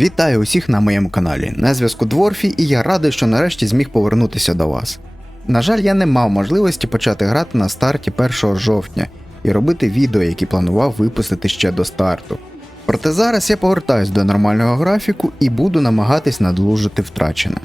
Вітаю усіх на моєму каналі. На зв'язку Дворфі, і я радий, що нарешті зміг повернутися до вас. На жаль, я не мав можливості почати грати на старті 1 жовтня і робити відео, які планував випустити ще до старту. Проте зараз я повертаюсь до нормального графіку і буду намагатись надлужити втрачене.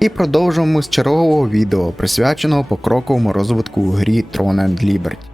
І продовжуємо з чергового відео, присвяченого покроковому розвитку у грі Throne and Liberty.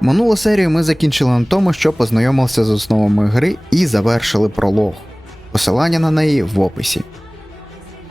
Минулу серію ми закінчили на тому, що познайомилися з основами гри і завершили пролог. Посилання на неї в описі.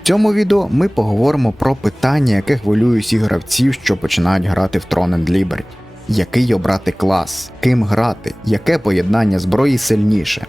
В цьому відео ми поговоримо про питання, яке хвилює всіх гравців, що починають грати в Throne and Liberty. Який обрати клас, ким грати, яке поєднання зброї сильніше.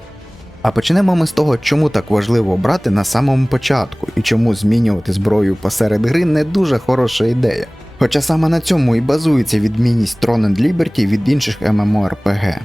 А почнемо ми з того, чому так важливо обрати на самому початку і чому змінювати зброю посеред гри не дуже хороша ідея. Хоча саме на цьому і базується відмінність Throne and Liberty від інших MMORPG.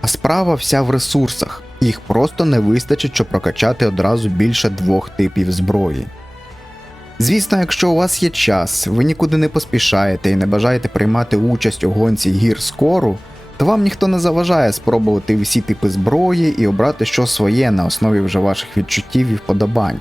А справа вся в ресурсах, їх просто не вистачить, щоб прокачати одразу більше двох типів зброї. Звісно, якщо у вас є час, ви нікуди не поспішаєте і не бажаєте приймати участь у гонці гір скору, то вам ніхто не заважає спробувати всі типи зброї і обрати що своє на основі вже ваших відчуттів і вподобань.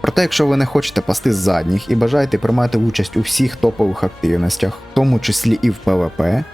Проте, якщо ви не хочете пасти з задніх і бажаєте приймати участь у всіх топових активностях, в тому числі і в ПВП,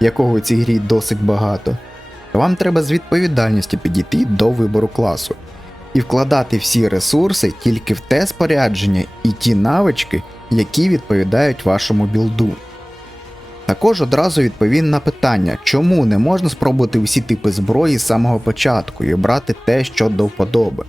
якого в цій грі досить багато, то вам треба з відповідальністю підійти до вибору класу і вкладати всі ресурси тільки в те спорядження і ті навички, які відповідають вашому білду. Також одразу відповім на питання, чому не можна спробувати всі типи зброї з самого початку і обрати те, що до вподоби.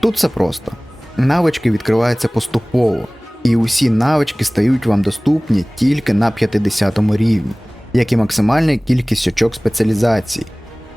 Тут все просто. Навички відкриваються поступово, і усі навички стають вам доступні тільки на 50 рівні, як і максимальна кількість очок спеціалізації,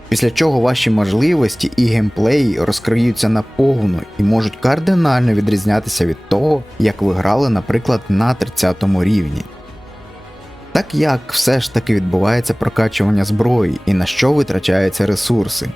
після чого ваші можливості і геймплей розкриються наповну і можуть кардинально відрізнятися від того, як ви грали, наприклад, на 30 рівні. Так як все ж таки відбувається прокачування зброї і на що витрачаються ресурси.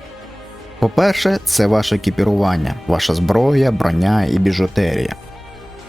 По-перше, це ваше екіпірування, ваша зброя, броня і біжутерія.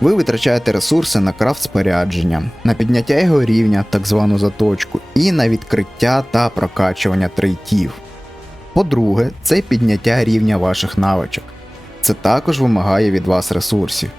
Ви витрачаєте ресурси на крафт спорядження, на підняття його рівня, так звану заточку, і на відкриття та прокачування трейтів. По-друге, це підняття рівня ваших навичок. Це також вимагає від вас ресурсів.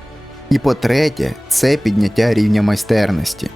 І по-третє, це підняття рівня майстерності.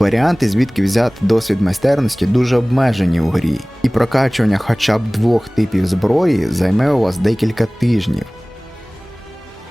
Варіанти, звідки взяти досвід майстерності, дуже обмежені у грі, і прокачування хоча б двох типів зброї займе у вас декілька тижнів.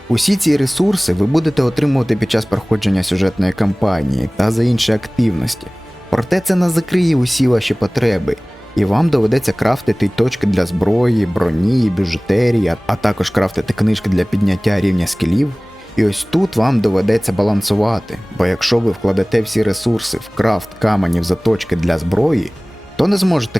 Усі ці ресурси ви будете отримувати під час проходження сюжетної кампанії та за інші активності. Проте це не закриє усі ваші потреби, і вам доведеться крафтити точки для зброї, броні, біжутерії, а також крафтити книжки для підняття рівня скілів. І ось тут вам доведеться балансувати, бо якщо ви вкладете всі ресурси в крафт каменів заточки для зброї, то не зможете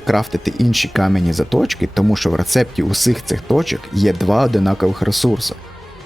крафтити інші кам'яні заточки, тому що в рецепті усіх цих точок є два одинакових ресурси.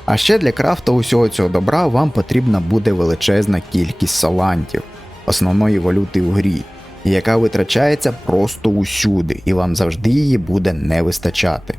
А ще для крафту усього цього добра вам потрібна буде величезна кількість салантів, основної валюти в грі, яка витрачається просто усюди, і вам завжди її буде не вистачати.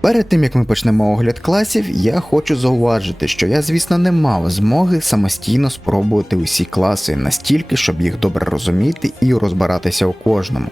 Перед тим як ми почнемо огляд класів, я хочу зауважити, що я, звісно, не мав змоги самостійно спробувати усі класи настільки, щоб їх добре розуміти і розбиратися у кожному.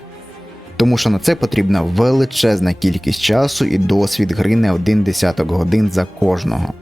Тому що на це потрібна величезна кількість часу і досвід гри не один десяток годин за кожного.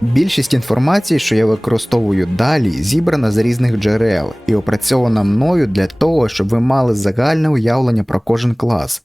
Більшість інформації, що я використовую далі, зібрана з різних джерел і опрацьована мною для того, щоб ви мали загальне уявлення про кожен клас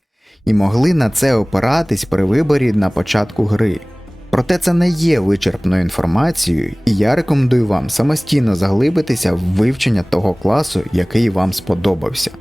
і могли на це опиратись при виборі на початку гри. Проте це не є вичерпною інформацією, і я рекомендую вам самостійно заглибитися в вивчення того класу, який вам сподобався.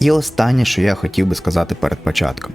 І останнє, що я хотів би сказати перед початком: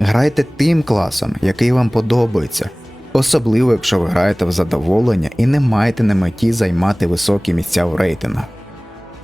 грайте тим класом, який вам подобається, особливо якщо ви граєте в задоволення і не маєте на меті займати високі місця в рейтингах.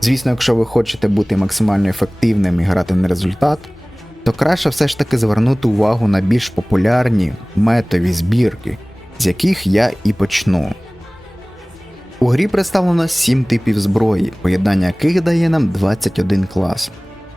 Звісно, якщо ви хочете бути максимально ефективним і грати на результат, то краще все ж таки звернути увагу на більш популярні метові збірки, з яких я і почну. У грі представлено 7 типів зброї, поєднання яких дає нам 21 клас,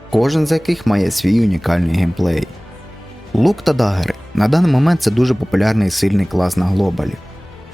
кожен з яких має свій унікальний геймплей. Лук та дагери на даний момент це дуже популярний і сильний клас на глобалі.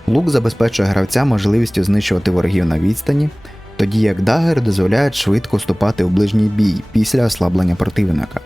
Лук забезпечує гравця можливістю знищувати ворогів на відстані, тоді як дагери дозволяють швидко вступати у ближній бій після ослаблення противника.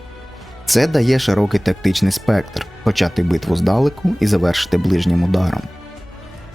Це дає широкий тактичний спектр почати битву здалеку і завершити ближнім ударом.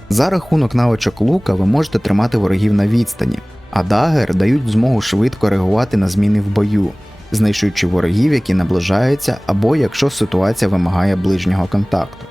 За рахунок навичок лука ви можете тримати ворогів на відстані, а дагер дають змогу швидко реагувати на зміни в бою, знищуючи ворогів, які наближаються, або якщо ситуація вимагає ближнього контакту.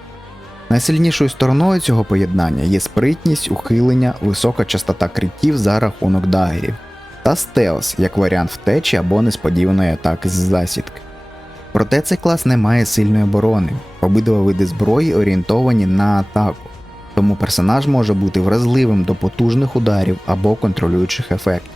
Найсильнішою стороною цього поєднання є спритність, ухилення, висока частота криттів за рахунок дагерів, та стелс як варіант втечі або несподіваної атаки з засідки. Проте цей клас не має сильної оборони, обидва види зброї орієнтовані на атаку, тому персонаж може бути вразливим до потужних ударів або контролюючих ефектів.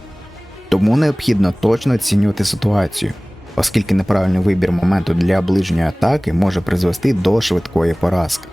Тому необхідно точно оцінювати ситуацію, оскільки неправильний вибір моменту для ближньої атаки може призвести до швидкої поразки.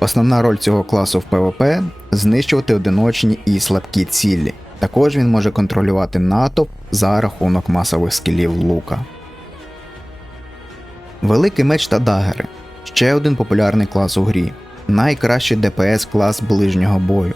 Основна роль цього класу в ПВП знищувати одиночні і слабкі цілі. Також він може контролювати натовп за рахунок масових скілів лука. Великий меч та дагери ще один популярний клас у грі. Найкращий ДПС клас ближнього бою.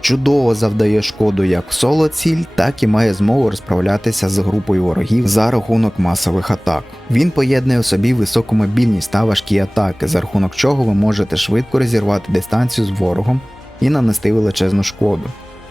Чудово завдає шкоду як соло ціль, так і має змогу розправлятися з групою ворогів за рахунок масових атак. Він поєднує в собі високу мобільність та важкі атаки, за рахунок чого ви можете швидко розірвати дистанцію з ворогом і нанести величезну шкоду,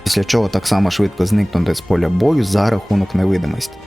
після чого так само швидко зникнути з поля бою за рахунок невидимості.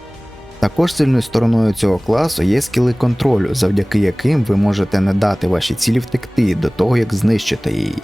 Також сильною стороною цього класу є скіли контролю, завдяки яким ви можете не дати вашій цілі втекти до того, як знищити її.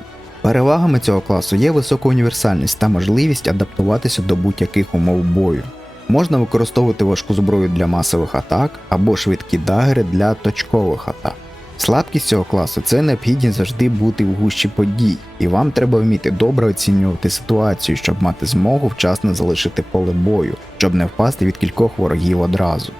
Перевагами цього класу є висока універсальність та можливість адаптуватися до будь-яких умов бою. Можна використовувати важку зброю для масових атак або швидкі дагери для точкових атак. Слабкість цього класу це необхідність завжди бути в гущі подій, і вам треба вміти добре оцінювати ситуацію, щоб мати змогу вчасно залишити поле бою, щоб не впасти від кількох ворогів одразу.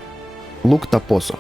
Лук та посох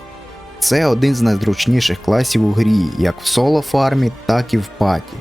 це один з найзручніших класів у грі, як в соло фармі, так і в паті.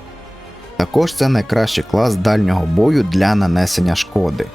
Також це найкращий клас дальнього бою для нанесення шкоди.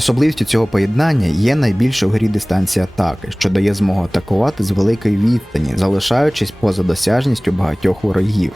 Особливістю цього поєднання є найбільша в грі дистанція атаки, що дає змогу атакувати з великої відстані, залишаючись поза досяжністю багатьох ворогів.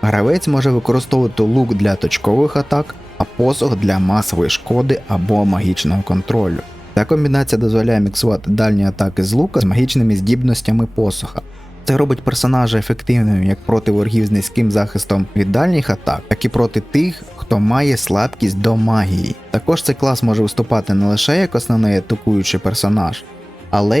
Гравець може використовувати лук для точкових атак, а посох для масової шкоди або магічного контролю. Ця комбінація дозволяє міксувати дальні атаки з лука з магічними здібностями посоха. Це робить персонажа ефективним як проти ворогів з низьким захистом від дальніх атак, так і проти тих, хто має слабкість до магії. Також цей клас може виступати не лише як основний атакуючий персонаж, але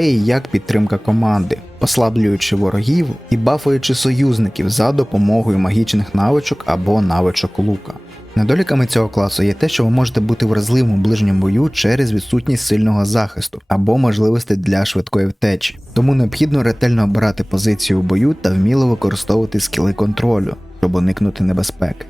й як підтримка команди, послаблюючи ворогів і бафуючи союзників за допомогою магічних навичок або навичок лука. Недоліками цього класу є те, що ви можете бути вразливим у ближньому бою через відсутність сильного захисту або можливостей для швидкої втечі, тому необхідно ретельно обирати позицію у бою та вміло використовувати скіли контролю, щоб уникнути небезпеки.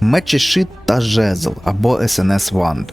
Мечі щит та жезл або СНС Ванд.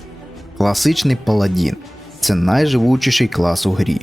Класичний паладін це найживучіший клас у грі.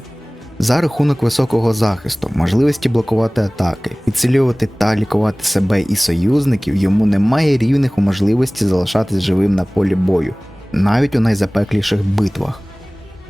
За рахунок високого захисту, можливості блокувати атаки, підсилювати та лікувати себе і союзників, йому немає рівних у можливості залишатись живим на полі бою, навіть у найзапекліших битвах.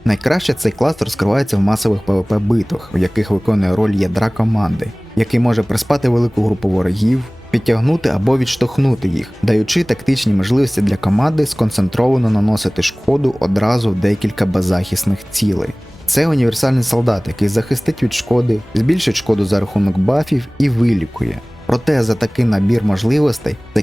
Найкраще цей клас розкривається в масових PvP битвах, в яких виконує роль ядра команди, який може приспати велику групу ворогів, підтягнути або відштовхнути їх, даючи тактичні можливості для команди сконцентровано наносити шкоду одразу в декілька беззахисних цілей. Це універсальний солдат, який захистить від шкоди, збільшить шкоду за рахунок бафів і вилікує. Проте за такий набір можливостей цей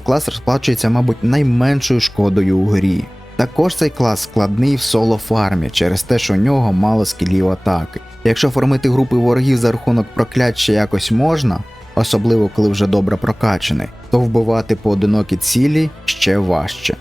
клас розплачується, мабуть, найменшою шкодою у грі. Також цей клас складний в соло фармі через те, що у нього мало скілів атаки. Якщо формити групи ворогів за рахунок проклять ще якось можна, особливо коли вже добре прокачаний, то вбивати поодинокі цілі ще важче.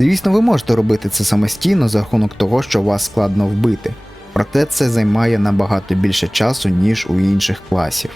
Звісно, ви можете робити це самостійно за рахунок того, що вас складно вбити, проте це займає набагато більше часу, ніж у інших класів.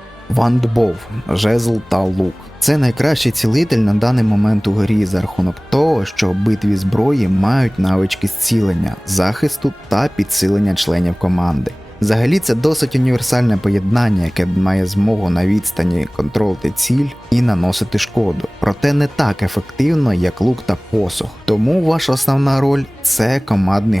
Вандбов, жезл та лук. Це найкращий цілитель на даний момент у грі за рахунок того, що обидві зброї мають навички зцілення, захисту та підсилення членів команди. Взагалі це досить універсальне поєднання, яке має змогу на відстані контролити ціль і наносити шкоду, проте не так ефективно, як лук та посох. Тому ваша основна роль це командний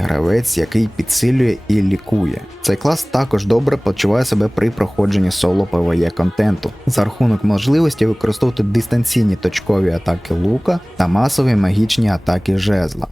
гравець, який підсилює і лікує. Цей клас також добре почуває себе при проходженні соло PvE контенту за рахунок можливості використовувати дистанційні точкові атаки лука та масові магічні атаки жезла.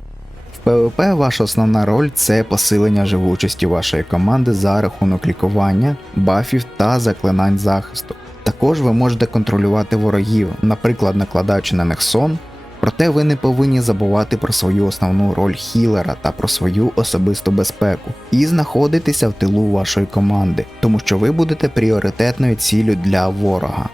ПВП ваша основна роль це посилення живучості вашої команди за рахунок лікування, бафів та заклинань захисту. Також ви можете контролювати ворогів, наприклад, накладаючи на них сон, проте ви не повинні забувати про свою основну роль хілера та про свою особисту безпеку і знаходитися в тилу вашої команди, тому що ви будете пріоритетною ціллю для ворога.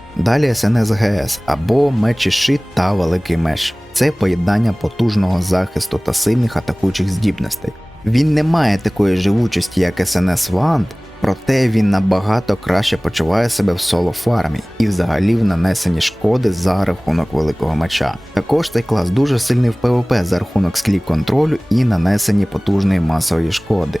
Далі СНС ГС або мечі щит та великий меч. Це поєднання потужного захисту та сильних атакуючих здібностей. Він не має такої живучості, як СНС Вант, проте він набагато краще почуває себе в соло фармі і взагалі в нанесенні шкоди за рахунок великого меча. Також цей клас дуже сильний в ПВП за рахунок скліп контролю і нанесенні потужної масової шкоди.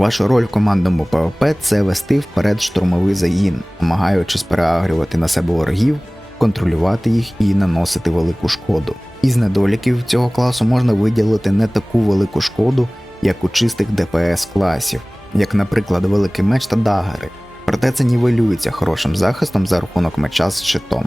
Ваша роль в командному ПВП це вести вперед штурмовий загін, намагаючись переагрювати на себе ворогів, контролювати їх і наносити велику шкоду. Із недоліків цього класу можна виділити не таку велику шкоду, як у чистих ДПС класів, як, наприклад, великий меч та дагери, проте це нівелюється хорошим захистом за рахунок меча з щитом.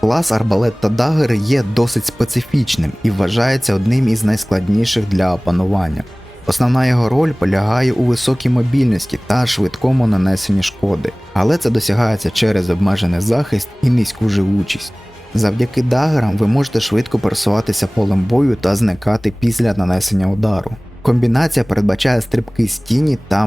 Клас арбалет та дагери є досить специфічним і вважається одним із найскладніших для опанування. Основна його роль полягає у високій мобільності та швидкому нанесенні шкоди, але це досягається через обмежений захист і низьку живучість. Завдяки дагерам ви можете швидко пересуватися полем бою та зникати після нанесення удару. Комбінація передбачає стрибки з тіні та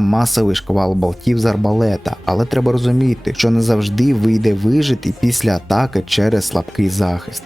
масовий шквал болтів з арбалета, але треба розуміти, що не завжди вийде вижити після атаки через слабкий захист.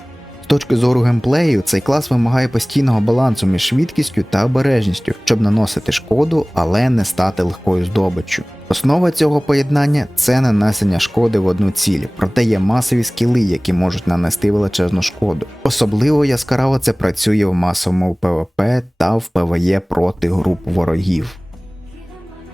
Точки зору геймплею, цей клас вимагає постійного балансу між швидкістю та обережністю, щоб наносити шкоду, але не стати легкою здобиччю. Основа цього поєднання це нанесення шкоди в одну ціль, проте є масові скіли, які можуть нанести величезну шкоду. Особливо яскраво це працює в масовому ПВП та в ПВЕ проти груп ворогів.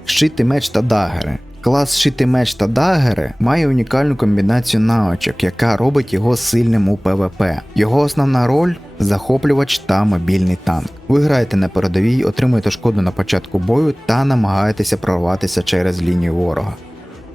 Щити меч та дагери. Клас Шити меч та дагери має унікальну комбінацію навичок, яка робить його сильним у ПВП. Його основна роль захоплювач та мобільний танк. Ви граєте на передовій, отримуєте шкоду на початку бою та намагаєтеся прорватися через лінію ворога.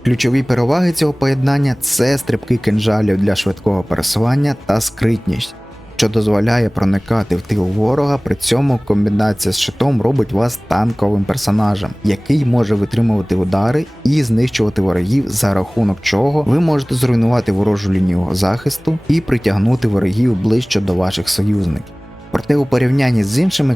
Ключові переваги цього поєднання це стрибки кинжалів для швидкого пересування та скритність, що дозволяє проникати в тил ворога, при цьому комбінація з щитом робить вас танковим персонажем, який може витримувати удари і знищувати ворогів, за рахунок чого ви можете зруйнувати ворожу лінію захисту і притягнути ворогів ближче до ваших союзників. Проте у порівнянні з іншими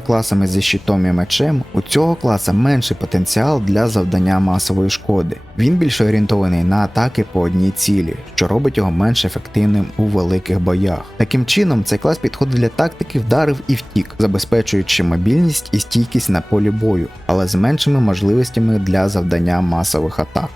класами зі щитом і мечем, у цього класа менший потенціал для завдання масової шкоди. Він більше орієнтований на атаки по одній цілі, що робить його менш ефективним у великих боях. Таким чином, цей клас підходить для тактики вдарив і втік, забезпечуючи мобільність і стійкість на полі бою, але з меншими можливостями для завдання масових атак.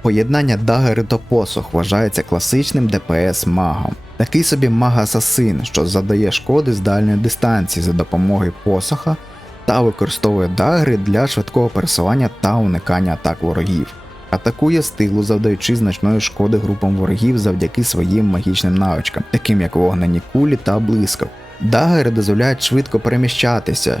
Поєднання дагери та посох вважається класичним ДПС магом. Такий собі маг-асасин, що завдає шкоди з дальньої дистанції за допомогою посоха та використовує дагери для швидкого пересування та уникання атак ворогів. Атакує з тилу, завдаючи значної шкоди групам ворогів завдяки своїм магічним навичкам, таким як вогнені кулі та блискав. Дагери дозволяють швидко переміщатися,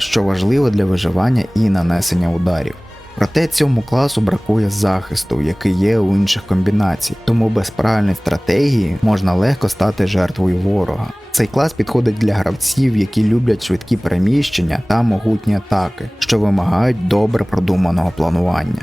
що важливо для виживання і нанесення ударів. Проте цьому класу бракує захисту, який є у інших комбінацій, тому без правильної стратегії можна легко стати жертвою ворога. Цей клас підходить для гравців, які люблять швидкі переміщення та могутні атаки, що вимагають добре продуманого планування.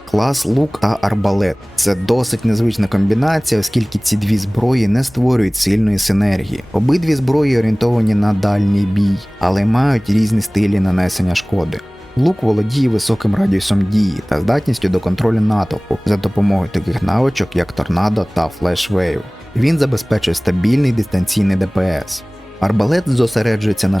Клас лук та арбалет це досить незвична комбінація, оскільки ці дві зброї не створюють сильної синергії. Обидві зброї орієнтовані на дальній бій, але мають різні стилі нанесення шкоди. Лук володіє високим радіусом дії та здатністю до контролю натовпу за допомогою таких навичок, як торнадо та флешвейв. Він забезпечує стабільний дистанційний ДПС. Арбалет зосереджується на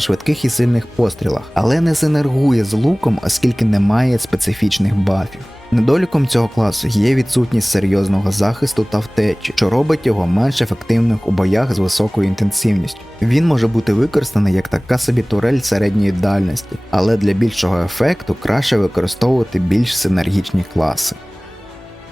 швидких і сильних пострілах, але не синергує з луком, оскільки не має специфічних бафів. Недоліком цього класу є відсутність серйозного захисту та втечі, що робить його менш ефективним у боях з високою інтенсивністю. Він може бути використаний як така собі турель середньої дальності, але для більшого ефекту краще використовувати більш синергічні класи.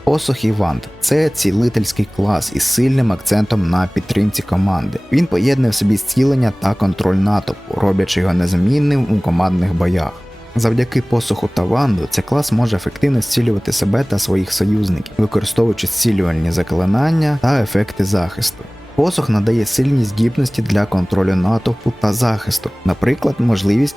Посох і Вант це цілительський клас із сильним акцентом на підтримці команди. Він поєднує в собі зцілення та контроль натовпу, роблячи його незамінним у командних боях. Завдяки посуху та ванду цей клас може ефективно зцілювати себе та своїх союзників, використовуючи зцілювальні заклинання та ефекти захисту. Посох надає сильні здібності для контролю натовпу та захисту, наприклад, можливість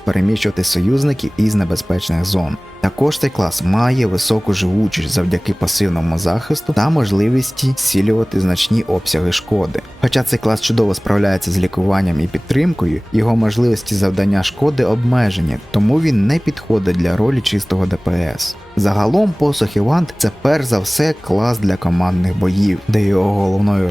переміщувати союзників із небезпечних зон. Також цей клас має високу живучість завдяки пасивному захисту та можливості зцілювати значні обсяги шкоди. Хоча цей клас чудово справляється з лікуванням і підтримкою, його можливості завдання шкоди обмежені, тому він не підходить для ролі чистого ДПС. Загалом посох Івант це перш за все клас для командних боїв, де його головною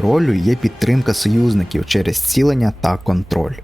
ролью є підтримка союзників через цілення та контроль.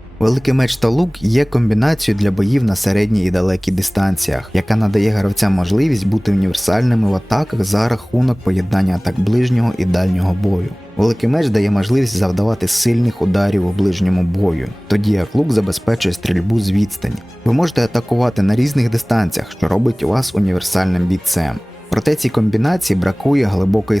Великий меч та лук є комбінацією для боїв на середній і далекій дистанціях, яка надає гравцям можливість бути універсальними в атаках за рахунок поєднання атак ближнього і дальнього бою. Великий меч дає можливість завдавати сильних ударів у ближньому бою, тоді як лук забезпечує стрільбу з відстані. Ви можете атакувати на різних дистанціях, що робить вас універсальним бійцем. Проте цій комбінації бракує глибокої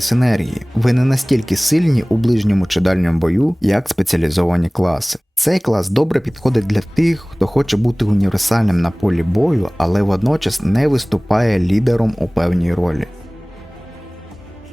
синергії. Ви не настільки сильні у ближньому чи дальньому бою, як спеціалізовані класи. Цей клас добре підходить для тих, хто хоче бути універсальним на полі бою, але водночас не виступає лідером у певній ролі.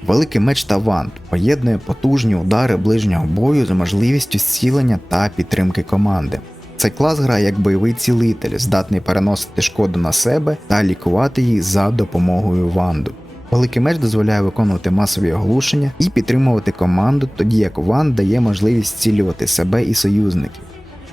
Великий меч Тавант поєднує потужні удари ближнього бою з можливістю зцілення та підтримки команди. Цей клас грає як бойовий цілитель, здатний переносити шкоду на себе та лікувати її за допомогою ванду. Великий меч дозволяє виконувати масові оглушення і підтримувати команду, тоді як ван дає можливість зцілювати себе і союзників.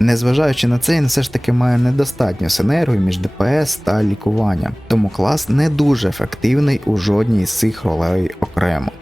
Незважаючи на це, він все ж таки має недостатню синергію між ДПС та лікуванням, тому клас не дуже ефективний у жодній з цих ролей окремо.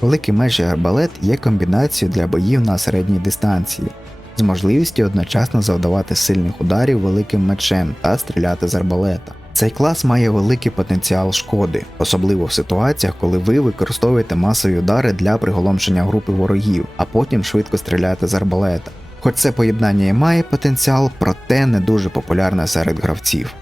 Великий меч і арбалет є комбінацією для боїв на середній дистанції, з можливістю одночасно завдавати сильних ударів великим мечем та стріляти з арбалета. Цей клас має великий потенціал шкоди, особливо в ситуаціях, коли ви використовуєте масові удари для приголомшення групи ворогів, а потім швидко стріляєте з арбалета. Хоч це поєднання і має потенціал, проте не дуже популярне серед гравців.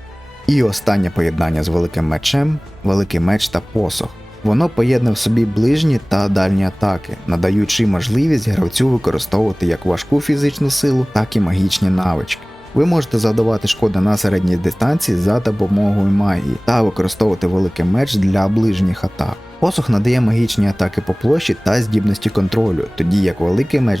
І останнє поєднання з великим мечем великий меч та посох. Воно поєднує в собі ближні та дальні атаки, надаючи можливість гравцю використовувати як важку фізичну силу, так і магічні навички. Ви можете завдавати шкоди на середній дистанції за допомогою магії та використовувати великий меч для ближніх атак. Посох надає магічні атаки по площі та здібності контролю, тоді як великий меч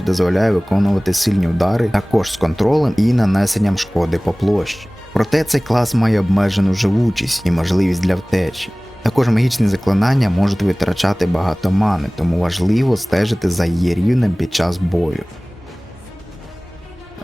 дозволяє виконувати сильні удари також з контролем і нанесенням шкоди по площі. Проте цей клас має обмежену живучість і можливість для втечі. Також магічні заклинання можуть витрачати багато мани, тому важливо стежити за її рівнем під час бою.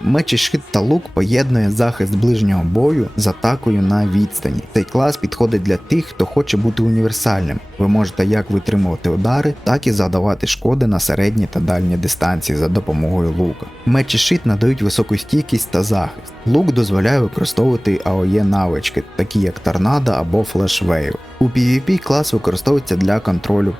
Меч і щит та лук поєднує захист ближнього бою з атакою на відстані. Цей клас підходить для тих, хто хоче бути універсальним. Ви можете як витримувати удари, так і завдавати шкоди на середні та дальні дистанції за допомогою лука. Меч і щит надають високу стійкість та захист. Лук дозволяє використовувати АОЄ навички, такі як торнадо або флешвейв. У PvP клас використовується для контролю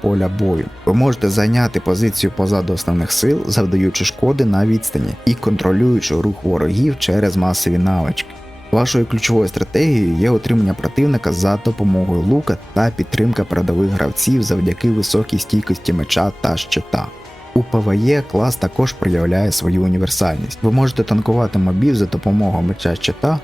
поля бою. Ви можете зайняти позицію позаду основних сил, завдаючи шкоди на відстані і контролюючи рух ворогів через масові навички. Вашою ключовою стратегією є отримання противника за допомогою лука та підтримка передових гравців завдяки високій стійкості меча та щита. У ПВЕ клас також проявляє свою універсальність. Ви можете танкувати мобів за допомогою меча щита,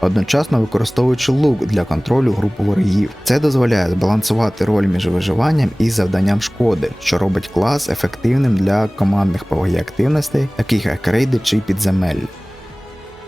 одночасно використовуючи лук для контролю групи ворогів. Це дозволяє збалансувати роль між виживанням і завданням шкоди, що робить клас ефективним для командних ПВЕ активностей, таких як рейди чи підземель.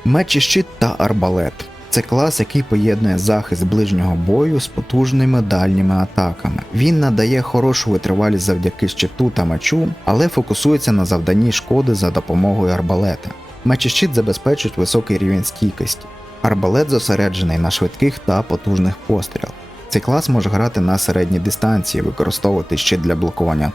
Меч і щит та арбалет. Це клас, який поєднує захист ближнього бою з потужними дальніми атаками. Він надає хорошу витривалість завдяки щиту та мечу, але фокусується на завданні шкоди за допомогою арбалета. Меч і щит забезпечують високий рівень стійкості. Арбалет зосереджений на швидких та потужних пострілах. Цей клас може грати на середній дистанції, використовувати щит для блокування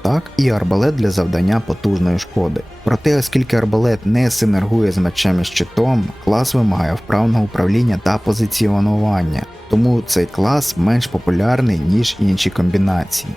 атак і арбалет для завдання потужної шкоди. Проте, оскільки арбалет не синергує з мечем і щитом, клас вимагає вправного управління та позиціонування, тому цей клас менш популярний, ніж інші комбінації.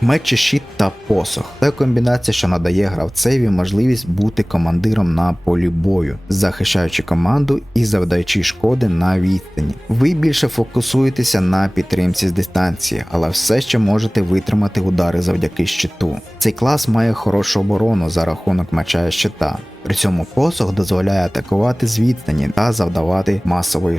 Меч щит та посох це комбінація, що надає гравцеві можливість бути командиром на полі бою, захищаючи команду і завдаючи шкоди на відстані. Ви більше фокусуєтеся на підтримці з дистанції, але все ще можете витримати удари завдяки щиту. Цей клас має хорошу оборону за рахунок меча і щита. При цьому посох дозволяє атакувати з відстані та завдавати масової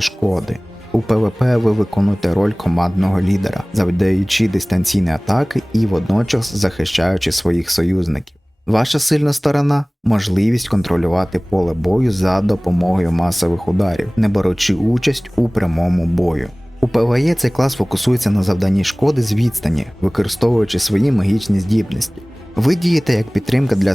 шкоди. У ПВП ви виконуєте роль командного лідера, завдаючи дистанційні атаки і водночас захищаючи своїх союзників. Ваша сильна сторона можливість контролювати поле бою за допомогою масових ударів, не беручи участь у прямому бою. У ПВЕ цей клас фокусується на завданні шкоди з відстані, використовуючи свої магічні здібності. Ви дієте як підтримка для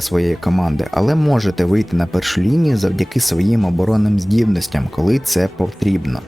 своєї команди, але можете вийти на першу лінію завдяки своїм оборонним здібностям, коли це потрібно.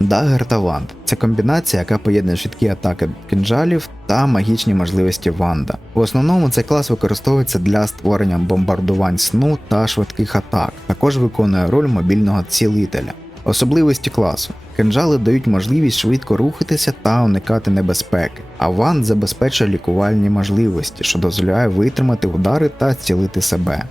Дагер та Ванд це комбінація, яка поєднує швидкі атаки кинджалів та магічні можливості Ванда. В основному цей клас використовується для створення бомбардувань сну та швидких атак, також виконує роль мобільного цілителя. Особливості класу. Кинджали дають можливість швидко рухатися та уникати небезпеки, а Ванд забезпечує лікувальні можливості, що дозволяє витримати удари та зцілити себе.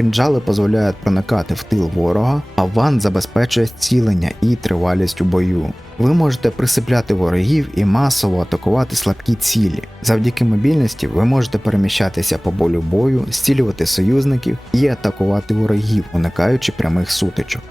Кинджали дозволяють проникати в тил ворога, а ван забезпечує зцілення і тривалість у бою. Ви можете присипляти ворогів і масово атакувати слабкі цілі. Завдяки мобільності ви можете переміщатися по болю бою, зцілювати союзників і атакувати ворогів, уникаючи прямих сутичок.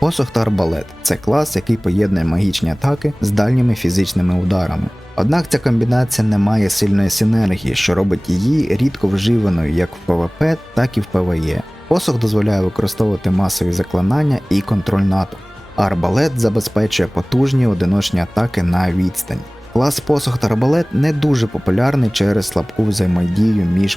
Посох та арбалет це клас, який поєднує магічні атаки з дальніми фізичними ударами. Однак ця комбінація не має сильної синергії, що робить її рідко вживаною як в ПВП, так і в ПВЕ. Посох дозволяє використовувати масові заклинання і контроль НАТО. а Арбалет забезпечує потужні одиночні атаки на відстань. Клас посох та арбалет не дуже популярний через слабку взаємодію між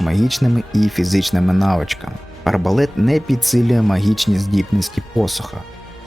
магічними і фізичними навичками. Арбалет не підсилює магічні здібності посоха.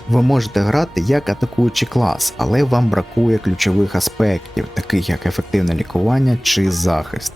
Ви можете грати як атакуючий клас, але вам бракує ключових аспектів, таких як ефективне лікування чи захист.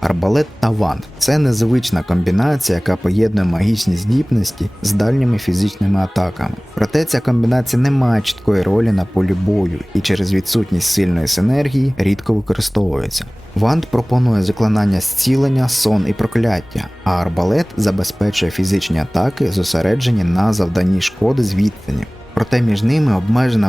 Арбалет та вант це незвична комбінація, яка поєднує магічні здібності з дальніми фізичними атаками. Проте ця комбінація не має чіткої ролі на полі бою і через відсутність сильної синергії рідко використовується. Вант пропонує заклинання зцілення, сон і прокляття, а арбалет забезпечує фізичні атаки, зосереджені на завданні шкоди з відстані. Проте між ними обмежена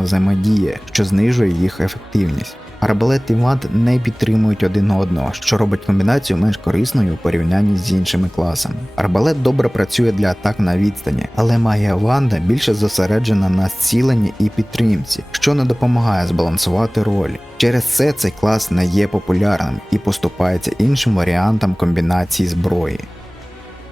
взаємодія, що знижує їх ефективність. Арбалет і вант не підтримують один одного, що робить комбінацію менш корисною у порівнянні з іншими класами. Арбалет добре працює для атак на відстані, але магія Ванда більше зосереджена на зціленні і підтримці, що не допомагає збалансувати ролі. Через це цей клас не є популярним і поступається іншим варіантам комбінації зброї.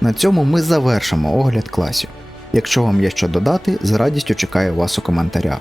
На цьому ми завершимо огляд класів. Якщо вам є що додати, з радістю чекаю вас у коментарях.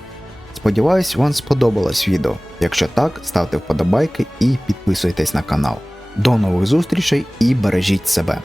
Сподіваюсь, вам сподобалось відео. Якщо так, ставте вподобайки і підписуйтесь на канал. До нових зустрічей і бережіть себе!